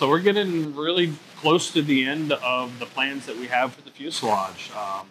So we're getting really close to the end of the plans that we have for the fuselage. Um,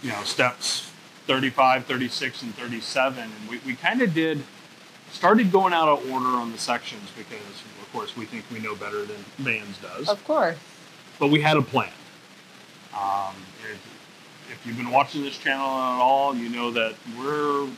you know, steps 35, 36, and 37. And we, we kind of did, started going out of order on the sections because, of course, we think we know better than Vans does. Of course. But we had a plan. Um, if, if you've been watching this channel at all, you know that we're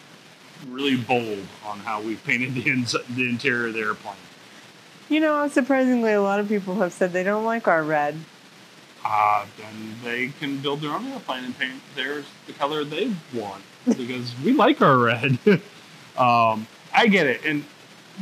really bold on how we've painted the, ins- the interior of the airplane. You know, surprisingly, a lot of people have said they don't like our red. uh, then they can build their own airplane and paint theirs the color they want because we like our red. um, I get it. And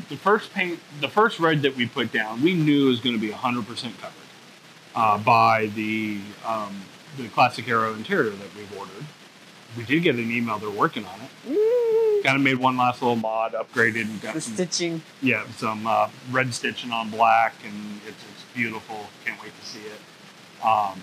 the first paint, the first red that we put down, we knew was going to be 100% covered uh, by the um, the classic aero interior that we've ordered. We did get an email; they're working on it. Mm, Kind of made one last little mod, upgraded, and got the some stitching. yeah, some uh, red stitching on black, and it's, it's beautiful. Can't wait to see it. Um,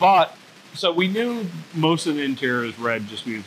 but so we knew most of the interior is red, just because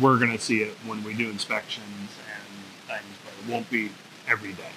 we're going to see it when we do inspections and things, but it won't be every day.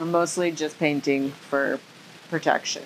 I'm mostly just painting for protection.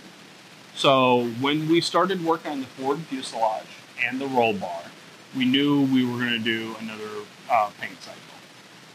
So when we started working on the forward fuselage and the roll bar, we knew we were going to do another uh, paint cycle.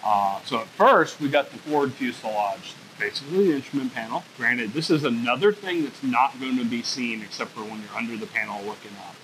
Uh, so at first, we got the forward fuselage, basically the instrument panel. Granted, this is another thing that's not going to be seen except for when you're under the panel looking up.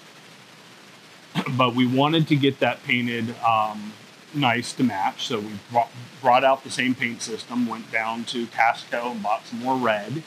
but we wanted to get that painted um, nice to match, so we brought, brought out the same paint system, went down to Casco and bought some more red,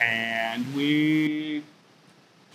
and we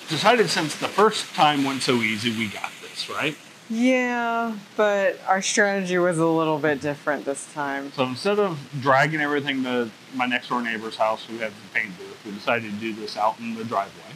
decided since the first time went so easy, we got this, right? Yeah, but our strategy was a little bit different this time. So instead of dragging everything to my next door neighbor's house who had the paint booth, we decided to do this out in the driveway.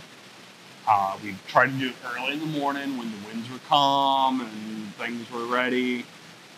Uh, we tried to do it early in the morning when the winds were calm and things were ready.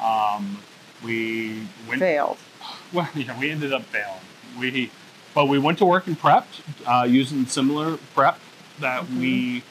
Um, we went. Failed. Well, yeah, we ended up failing. We, but we went to work and prepped uh, using similar prep that we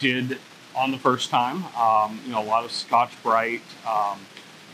did on the first time. Um, you know, a lot of Scotch Brite, um,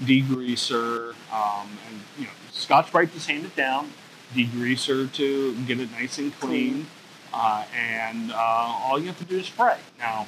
degreaser, um, and you know, Scotch Brite to sand it down, degreaser to get it nice and clean, uh, and uh, all you have to do is spray. Now,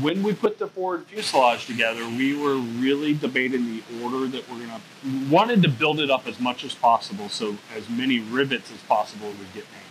when we put the forward fuselage together, we were really debating the order that we're gonna we wanted to build it up as much as possible, so as many rivets as possible would get painted.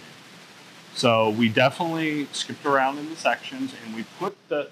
So we definitely skipped around in the sections, and we put the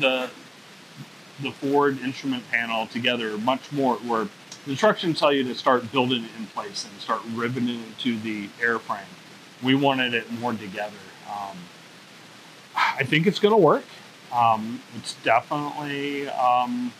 the the forward instrument panel together much more where the instructions tell you to start building it in place and start riveting it to the airframe. We wanted it more together. Um, I think it's going to work. Um, it's definitely um,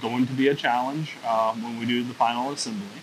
going to be a challenge uh, when we do the final assembly.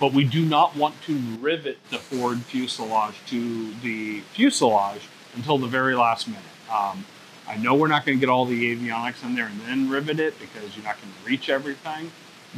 But we do not want to rivet the forward fuselage to the fuselage until the very last minute. Um, I know we're not going to get all the avionics in there and then rivet it because you're not going to reach everything.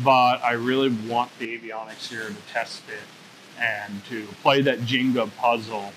But I really want the avionics here to test fit and to play that Jenga puzzle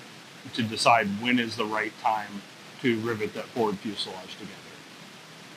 to decide when is the right time to rivet that forward fuselage together.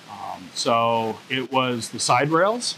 Um, so it was the side rails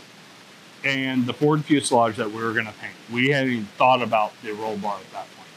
and the forward fuselage that we were going to paint. We hadn't even thought about the roll bar at that point.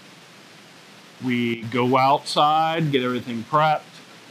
We go outside, get everything prepped,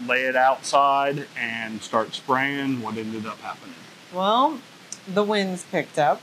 lay it outside, and start spraying. What ended up happening? Well, the winds picked up,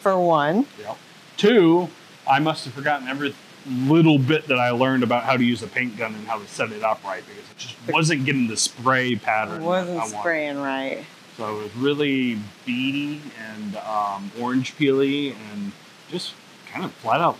for one. Yep. Two, I must have forgotten every little bit that I learned about how to use a paint gun and how to set it up right because it just wasn't getting the spray pattern. It wasn't I wanted. spraying right. So it was really beady and um, orange peely and just kind of flat out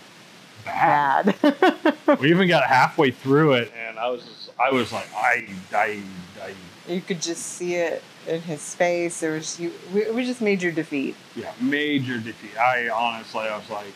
bad. Bad. we even got halfway through it and I was just, I was like, I, I, I, you could just see it in his face. There was you. We, we just major defeat. yeah, major defeat. I honestly, I was like,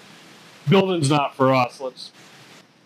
building's not for us. Let's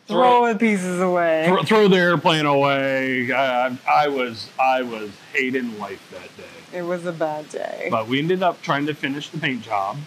Throw the pieces away. throw, throw the airplane away. I, I, I was, I was hating life that day. It was a bad day. But we ended up trying to finish the paint job.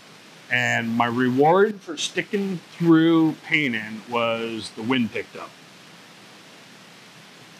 And my reward for sticking through painting was the wind picked up.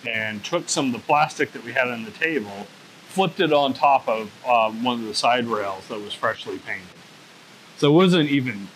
And took some of the plastic that we had on the table, flipped it on top of uh, one of the side rails that was freshly painted. So it wasn't even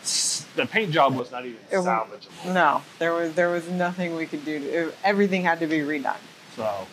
the paint job was not even It salvageable. No, there was there was nothing we could do. To, it- everything had to be redone So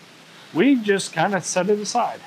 we just kind of set it aside.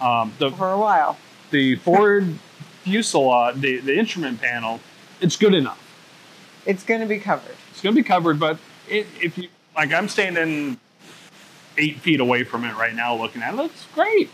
Um, the for a while. the forward fuselage, the, the instrument panel, it's good enough. It's going to be covered. It's going to be covered, but it, if you like, I'm standing eight feet away from it right now, looking at it. Looks great.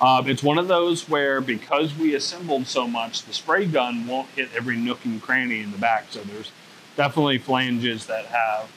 Um, it's one of those where because we assembled so much, the spray gun won't hit every nook and cranny in the back. So there's definitely flanges that have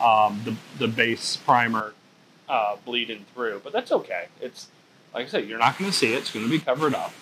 um, the the base primer uh, bleeding through, but that's okay. It's like I said, you're not going to see it. It's going to be covered up.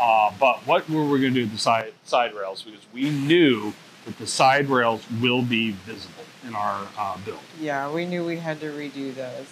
Uh, but what were we going to do with the side side rails? Because we knew that the side rails will be visible in our uh, build. Yeah, we knew we had to redo those.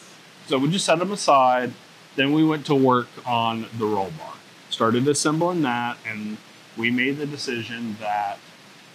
So we just set them aside. Then we went to work on the roll bar. Started assembling that, and we made the decision that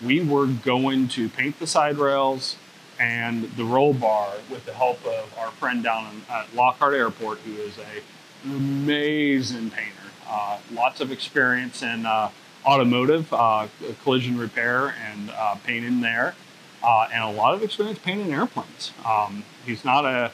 we were going to paint the side rails and the roll bar with the help of our friend down at Lockhart Airport, who is a, an amazing painter. Uh, lots of experience in uh, automotive, uh, collision repair, and uh, painting there, uh, and a lot of experience painting airplanes. Um, he's not a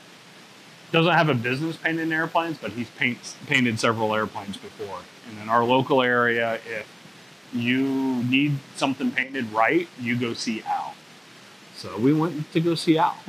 doesn't have a business painting airplanes, but he's paints, painted several airplanes before. And in our local area, if you need something painted right, you go see Al. So we went to go see Al.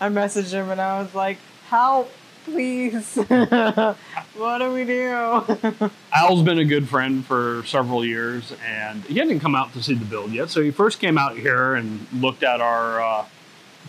I messaged him and I was like, "Help, please! what do we do?" Al's been a good friend for several years, and he hadn't come out to see the build yet. So he first came out here and looked at our uh,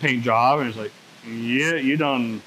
paint job, and he's like, "Yeah, you done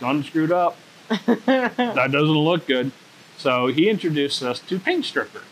done screwed up. That doesn't look good." So he introduced us to Paint Stripper.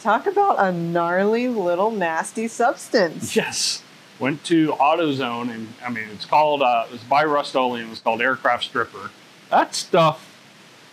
Talk about a gnarly little nasty substance. Yes. Went to AutoZone, and I mean, it's called, uh, it's by Rust-Oleum, it's called Aircraft Stripper. That stuff,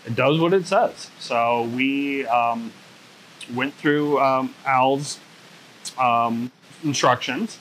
it does what it says. So we um, went through um, Al's um, instructions,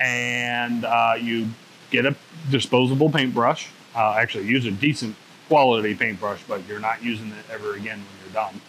and uh, you get a disposable paintbrush. Uh, actually, use a decent quality paintbrush, but you're not using it ever again when you're done.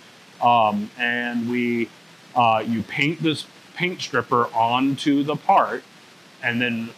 Um, and we, uh, you paint this paint stripper onto the part, and then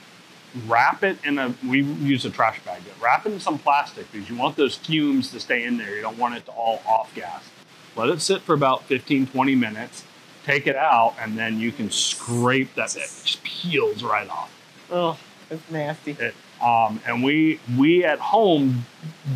wrap it in a. We use a trash bag. But wrap it in some plastic because you want those fumes to stay in there. You don't want it to all off gas. Let it sit for about 15, 20 minutes. Take it out, and then you can scrape that. It just peels right off. Ugh, it's nasty. It, um, and we we at home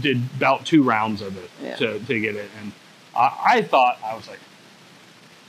did about two rounds of it Yeah. to, to get it. And I, I thought I was like,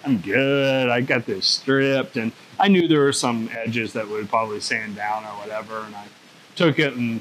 I'm good. I got this stripped, and I knew there were some edges that would probably sand down or whatever. And I took it, and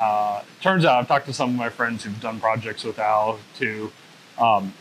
uh, turns out I've talked to some of my friends who've done projects with Al too. Um,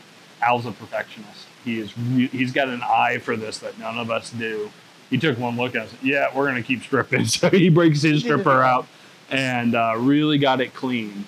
Al's a perfectionist. He is he's got an eye for this that none of us do. He took one look at us. Yeah, we're gonna keep stripping. So he breaks his it stripper out and uh, really got it clean.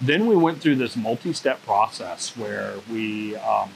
Then we went through this multi-step process where we um,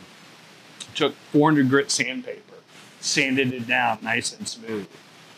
took 400 grit sandpaper, sanded it down nice and smooth.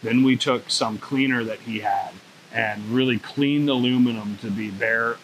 Then we took some cleaner that he had and really cleaned the aluminum to be bare,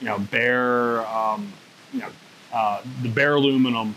you know, bare, um, you know, uh, the bare aluminum,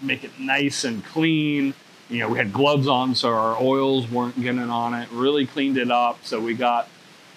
make it nice and clean. You know, we had gloves on so our oils weren't getting on it. Really cleaned it up so we got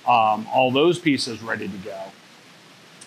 um, all those pieces ready to go.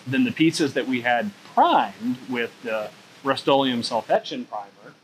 Then the pieces that we had primed with the Rust-Oleum self-etching primer,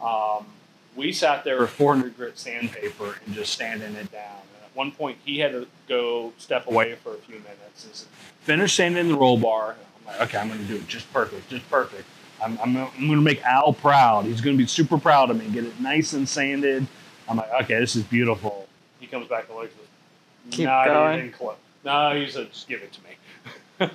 um, we sat there with 400 grit sandpaper and just sanding it down. And at one point, he had to go step away for a few minutes and finish sanding the roll bar. I'm like, okay, I'm going to do it just perfect, just perfect. I'm, I'm, I'm going to make Al proud. He's going to be super proud of me. Get it nice and sanded. I'm like, okay, this is beautiful. He comes back and looks at. Keep Not going. even close. No, he said, just give it to me.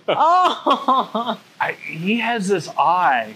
oh, I, he has this eye,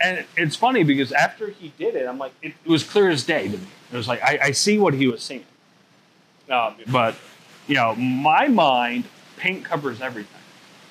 and it's funny because after he did it, I'm like, it, it was clear as day to me. It was like I, I see what he was seeing. Um, but you know, my mind, paint covers everything.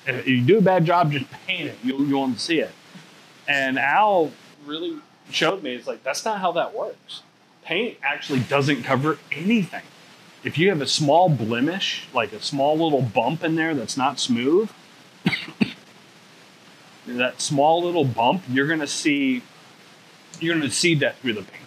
If you do a bad job, just paint it. You you won't see it. And Al really showed me it's like that's not how that works. Paint actually doesn't cover anything. If you have a small blemish, like a small little bump in there that's not smooth, that small little bump, you're gonna see you're gonna see that through the paint.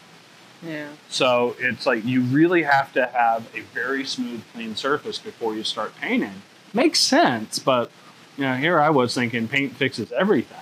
Yeah. So it's like you really have to have a very smooth, clean surface before you start painting. Makes sense, but you know, here I was thinking paint fixes everything.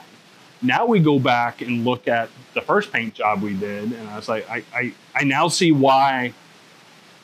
Now we go back and look at the first paint job we did, and I was like, I, I, I now see why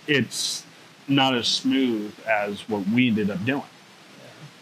it's not as smooth as what we ended up doing.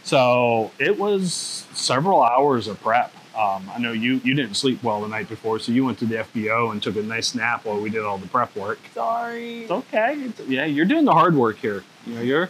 So it was several hours of prep. Um, I know you you didn't sleep well the night before, so you went to the FBO and took a nice nap while we did all the prep work. Sorry. It's okay. It's, yeah, you're doing the hard work here. You know, you're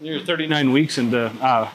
you're 39 weeks into uh,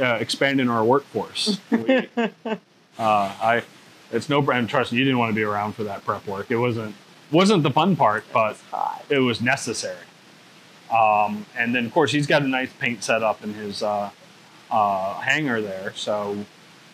uh, expanding our workforce. We, uh, I it's no brand. Trust me, you didn't want to be around for that prep work. It wasn't wasn't the fun part, but it was necessary. Um, and then, of course, he's got a nice paint set up in his uh, uh, hangar there. So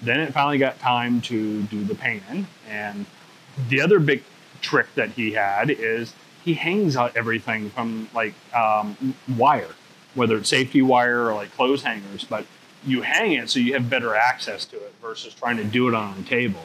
then it finally got time to do the painting. And the other big trick that he had is he hangs out everything from like um, wire, whether it's safety wire or like clothes hangers, but you hang it so you have better access to it versus trying to do it on a table.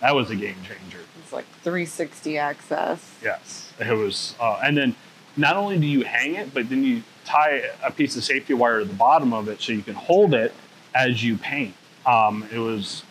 That was a game changer. It's like 360 access. Yes, it was, uh, and then not only do you hang it, but then you tie a piece of safety wire to the bottom of it so you can hold it as you paint. Um, it was,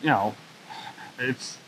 you know, it's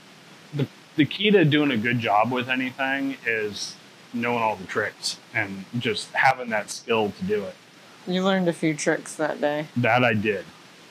the the key to doing a good job with anything is knowing all the tricks and just having that skill to do it. You learned a few tricks that day. That I did.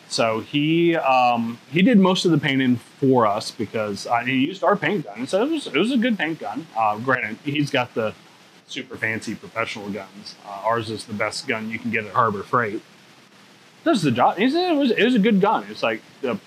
So he um, he did most of the painting for us because uh, he used our paint gun. So it was it was a good paint gun. Uh, granted, he's got the super fancy professional guns. Uh, ours is the best gun you can get at Harbor Freight. Does the job. He said it was it was a good gun. It's like the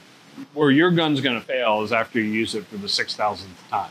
where your gun's gonna fail is after you use it for the six thousandth time.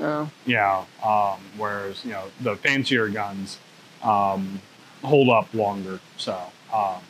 Oh. Yeah. Um, whereas you know the fancier guns um, hold up longer. So, um,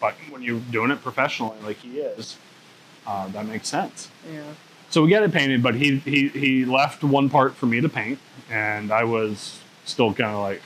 but when you're doing it professionally, like he is, uh, that makes sense. Yeah. So we got it painted, but he he he left one part for me to paint, and I was still kind of like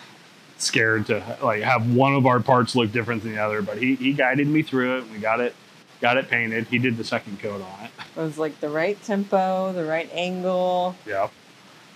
scared to like have one of our parts look different than the other. But he he guided me through it. We got it got it painted. He did the second coat on it. It was like the right tempo, the right angle. Yeah.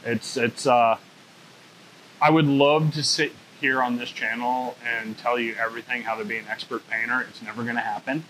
It's it's uh I would love to sit here on this channel and tell you everything how to be an expert painter. It's never gonna happen.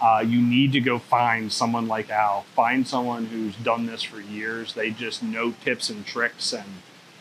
Uh, you need to go find someone like Al. Find someone who's done this for years. They just know tips and tricks and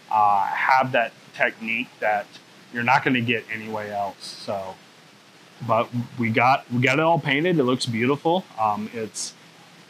uh, have that technique that you're not going to get anywhere else. So, but we got we got it all painted. It looks beautiful. Um, it's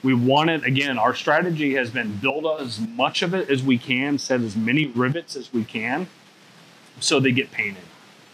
we want it again. Our strategy has been build as much of it as we can, set as many rivets as we can, so they get painted.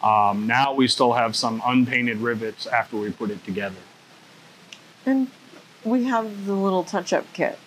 Um, now we still have some unpainted rivets after we put it together. And we have the little touch up kit.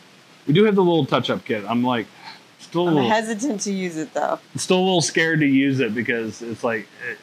We do have the little touch-up kit. I'm like still a I'm little, hesitant to use it though. still a little scared to use it because it's like, it,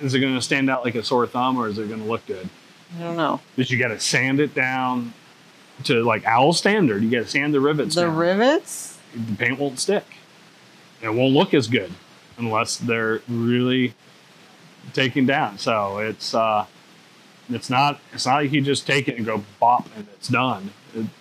it, is it going to stand out like a sore thumb or is it going to look good? I don't know. But you got to sand it down to like Al standard. You got to sand the rivets The down. rivets? the paint won't stick. It won't look as good unless they're really taken down. So it's uh, it's not it's not like you just take it and go bop and it's done.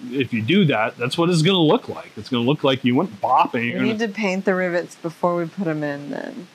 If you do that, that's what it's going to look like. It's going to look like you went bopping. We need to. paint the rivets before we put them in then.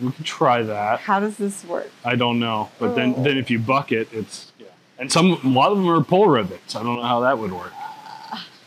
We can try that. How does this work? I don't know, but then Oh. then if you bucket, it's yeah. And some a lot of them are pull rivets. I don't know how that would work.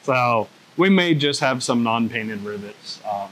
So we may just have some non-painted rivets. Um,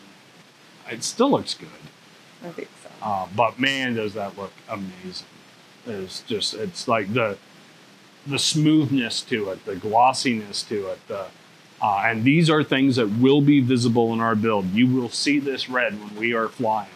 it still looks good. I think so. Uh, but man, does that look amazing! It's just it's like the the smoothness to it, the glossiness to it, the uh, and these are things that will be visible in our build. You will see this red when we are flying.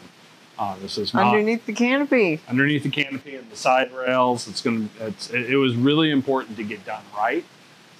Uh, this is not Underneath the canopy. underneath the canopy and the side rails. It's gonna. It's, it, it was really important to get done right.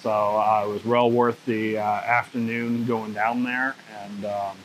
So uh, it was well worth the uh, afternoon going down there and um,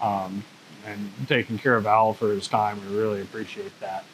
um, and taking care of Al for his time. We really appreciate that.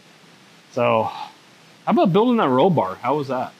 So, how about building that roll bar? How was that?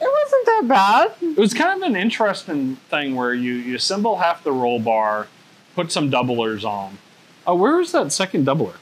It wasn't that bad. It was kind of an interesting thing where you you assemble half the roll bar, put some doublers on. Oh, where is that second doubler?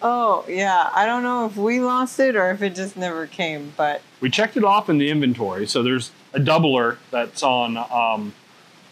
Oh, yeah. I don't know if we lost it or if it just never came, but we checked it off in the inventory. So there's a doubler that's on um,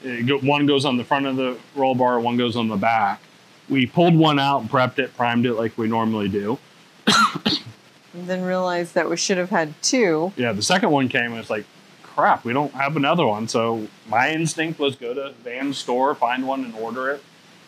go- one goes on the front of the roll bar, one goes on the back. We pulled one out, prepped it, primed it like we normally do. And then realized that we should have had two. Yeah, the second one came and it's like, crap, we don't have another one. So my instinct was go to Van's store, find one, and order it.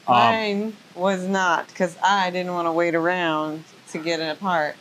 Um, Mine was not because I didn't want to wait around to get it apart.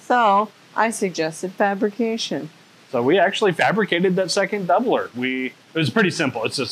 So I suggested fabrication. So we actually fabricated that second doubler. We it was pretty simple. It's a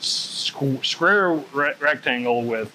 squ- square re- rectangle with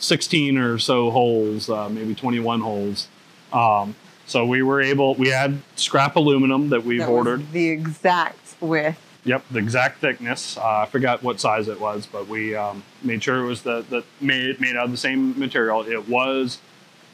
16 or so holes, uh, maybe 21 holes. Um, so we were able. We had scrap aluminum that we've that ordered. the exact width. Yep, the exact thickness. Uh, I forgot what size it was, but we um, made sure it was the, the made made out of the same material. It was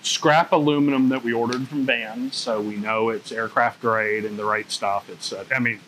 scrap aluminum that we ordered from Van, so we know it's aircraft grade and the right stuff. It's uh, I mean,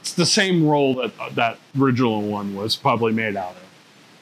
it's the same roll that uh, that original one was probably made out of.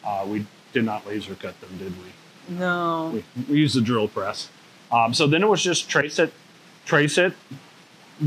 Uh, we did not laser cut them, did we? No. we, we used the drill press. Um, so then it was just trace it, trace it,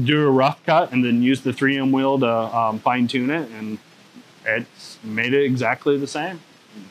do a rough cut, and then use the 3M wheel to um, fine tune it, and it's made it exactly the same.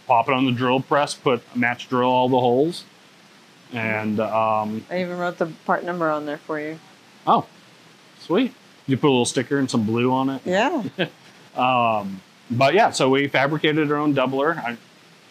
Pop it on the drill press, put match drill all the holes, and um, I even wrote the part number on there for you. oh, sweet. You put a little sticker and some blue on it. Yeah. Um, but yeah, so we fabricated our own doubler. I,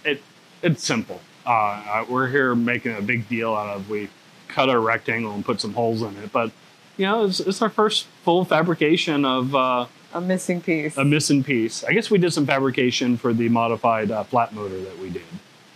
it it's simple. Uh, we're here making a big deal out of we cut a rectangle and put some holes in it, but you know it's, it's our first full fabrication of uh, A missing piece. a missing piece. I guess we did some fabrication for the modified uh, flat motor that we did.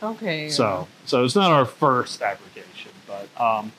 Okay. So so it's not our first fabrication, but um,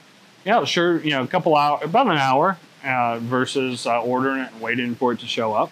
yeah, sure. You know, a couple hour, about an hour uh, versus uh, ordering it and waiting for it to show up.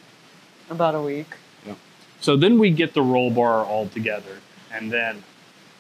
About a week. Yeah. So then we get the roll bar all together, and then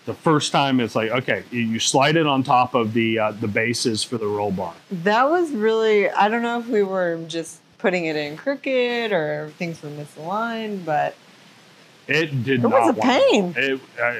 the first time it's like, okay, you- you slide it on top of the uh, the bases for the roll bar. That was really, I don't know if we were just putting it in crooked or things were misaligned, but It did It not. was a pain. It, uh,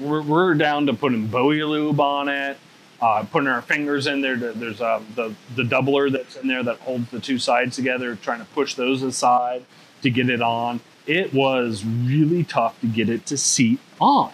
we're, we're, down to putting Boelube on it, uh, putting our fingers in there. To, there's um, the the doubler that's in there that holds the two sides together, trying to push those aside to get it on. It was really tough to get it to seat on.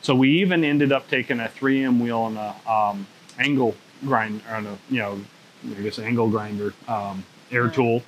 So we even ended up taking a 3M wheel and a um, angle grind, or a, you know, I guess angle grinder um, air tool,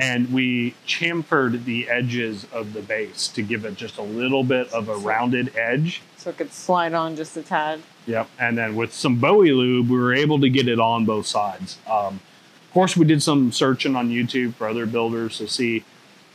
and we chamfered the edges of the base to give it just a little bit of a rounded edge. so it could slide on just a tad. Yep. And then with some Boelube, we were able to get it on both sides. Um, of course, we did some searching on YouTube for other builders to see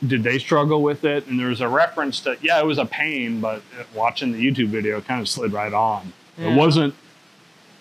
did they struggle with it. And there was a reference to yeah, it was a pain, but watching the YouTube video, it kind of slid right on. Yeah. It wasn't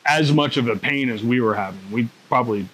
as much of a pain as we were having. We probably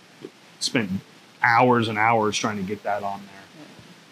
spent hours and hours trying to get that on there.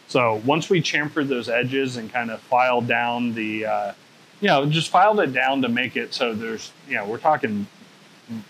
So once we chamfered those edges and kind of filed down the, uh, you know, just filed it down to make it so there's, you know, we're talking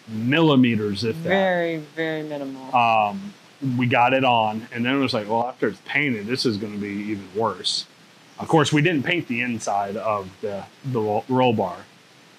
millimeters if that. Very, very minimal. Um, we got it on, and then it was like, well, after it's painted, this is going to be even worse. Of course, we didn't paint the inside of the the roll bar,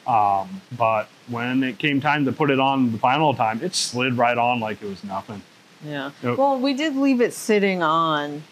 um, but when it came time to put it on the final time, it slid right on like it was nothing. Yeah. Yep. Well, we did leave it sitting on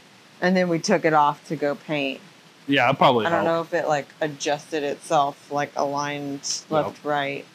and then we took it off to go paint. Yeah, probably I don't helped. know if it like adjusted itself, like aligned left, right.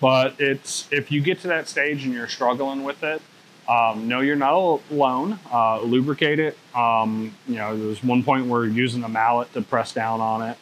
but it's if you get to that stage and you're struggling with it um, no you're not alone uh, lubricate it um, you know there's one point where you're using a mallet to press down on it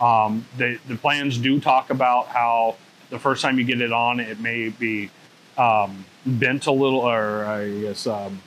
um, the, the plans do talk about how the first time you get it on it may be um, bent a little or i guess um,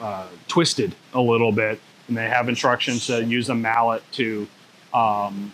uh, twisted a little bit and they have instructions to use a mallet to um,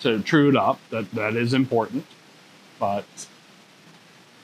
to true it up that that is important but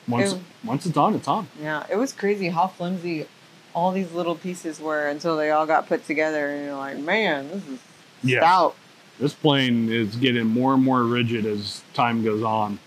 once Ew. once it's on, it's on. Yeah, it was crazy how flimsy all these little pieces were until they all got put together, and you're like, man, this is Yeah. stout. This plane is getting more and more rigid as time goes on.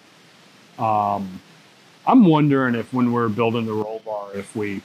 Um, I'm wondering if when we're building the roll bar, if we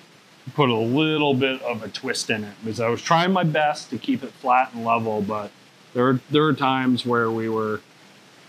put a little bit of a twist in it, because I was trying my best to keep it flat and level, but there there are times where we were,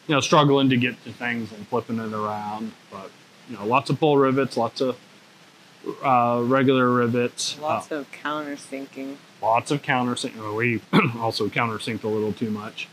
you know, struggling to get to things and flipping it around. But you know, lots of pull rivets, lots of uh, regular rivets. uh, Lots of countersinking. lots of countersinking. Oh, we also countersinked a little too much.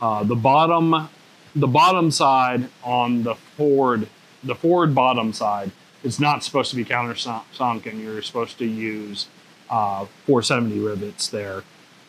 Uh, the bottom, the bottom side on the forward, the forward bottom side is not supposed to be countersunk, and you're supposed to use uh, 470 rivets there.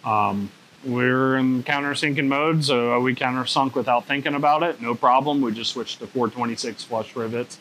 Um, we're in countersinking mode, so we countersunk without thinking about it. No problem. We just switched to 426 flush rivets.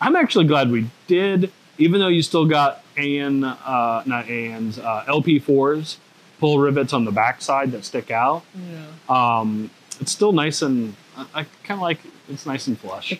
I'm actually glad we did, even though you still got AN, uh, not ANs, uh, LP4s pull rivets on the backside that stick out. Yeah. Um, it's still nice and I, I kind of like it's nice and flush.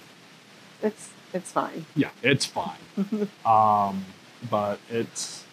It's it's fine. Yeah, it's fine. um, but it's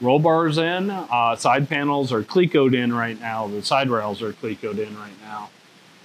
roll bars in, uh, side panels are clecoed in right now. The side rails are clecoed in right now.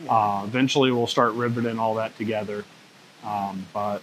Uh, eventually, we'll start riveting all that together. Um, but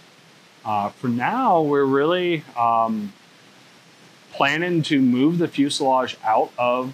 uh, for now, we're really um, planning to move the fuselage out of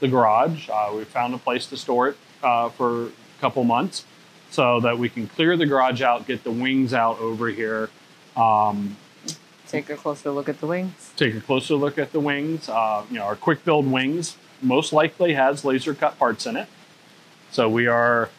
the garage. Uh, we found a place to store it uh, for a couple months so that we can clear the garage out, get the wings out over here. Um, Take a closer look at the wings. take a closer look at the wings. Uh, you know, our quick build wings most likely has laser cut parts in it. So we are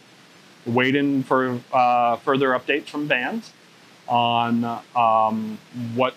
waiting for uh, further updates from Vans on um, what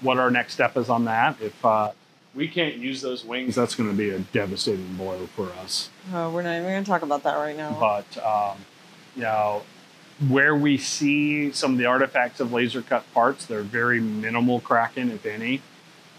what our next step is on that. If uh, we can't use those wings, that's going to be a devastating blow for us. Oh, we're not even going to talk about that right now. But um, you know, where we see some of the artifacts of laser cut parts, they're very minimal cracking, if any.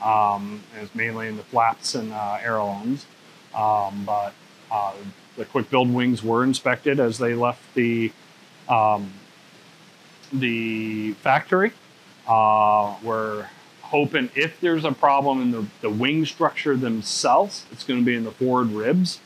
Um, it's mainly in the flaps and uh, ailerons. Um, but uh, the quick build wings were inspected as they left the um, the factory. Uh, we're hoping if there's a problem in the, the wing structure themselves, it's going to be in the forward ribs.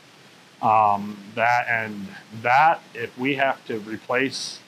Um, that and that, if we have to replace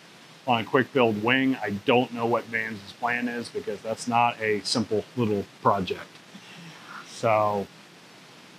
on a quick build wing, I don't know what Vans' plan is because that's not a simple little project. So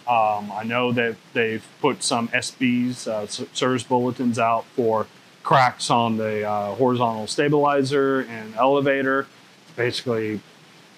um, I know that they've put some SBs, uh, service bulletins out for cracks on the uh, horizontal stabilizer and elevator. Basically,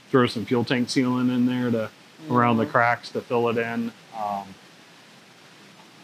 throw some fuel tank sealant in there to around the cracks to fill it in. Um,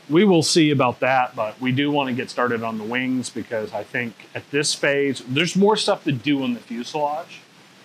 we will see about that, but we do want to get started on the wings because I think at this phase, there's more stuff to do on the fuselage,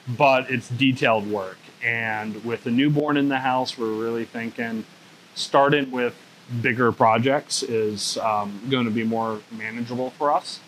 but it's detailed work. And with the newborn in the house, we're really thinking starting with bigger projects is um, going to be more manageable for us.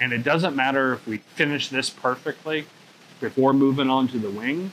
And it doesn't matter if we finish this perfectly before moving on to the wings.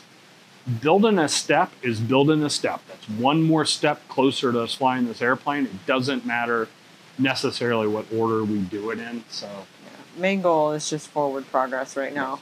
Building a step is building a step. That's one more step closer to us flying this airplane. It doesn't matter necessarily what order we do it in. So Yeah. Main goal is just forward progress right now.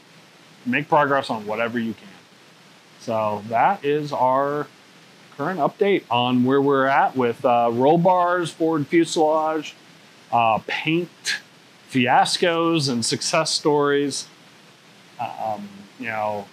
make progress on whatever you can. So that is our current update on where we're at with uh, roll bars, forward fuselage, uh, paint fiascos, and success stories. Um, you know,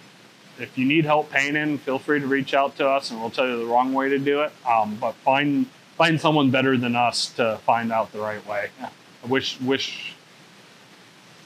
if you need help painting, feel free to reach out to us, and we'll tell you the wrong way to do it. Um, but find find someone better than us to find out the right way. I wish wish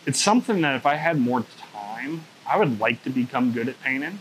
it's something that if I had more time, I would like to become good at painting.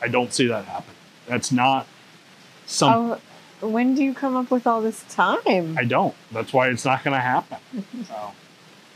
I don't see that happen. That's not some. When do you come up with all this time? I don't. That's why it's not going to happen. so,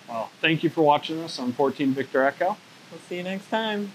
well, thank you for watching us on 14 Victor Echo. We'll see you next time.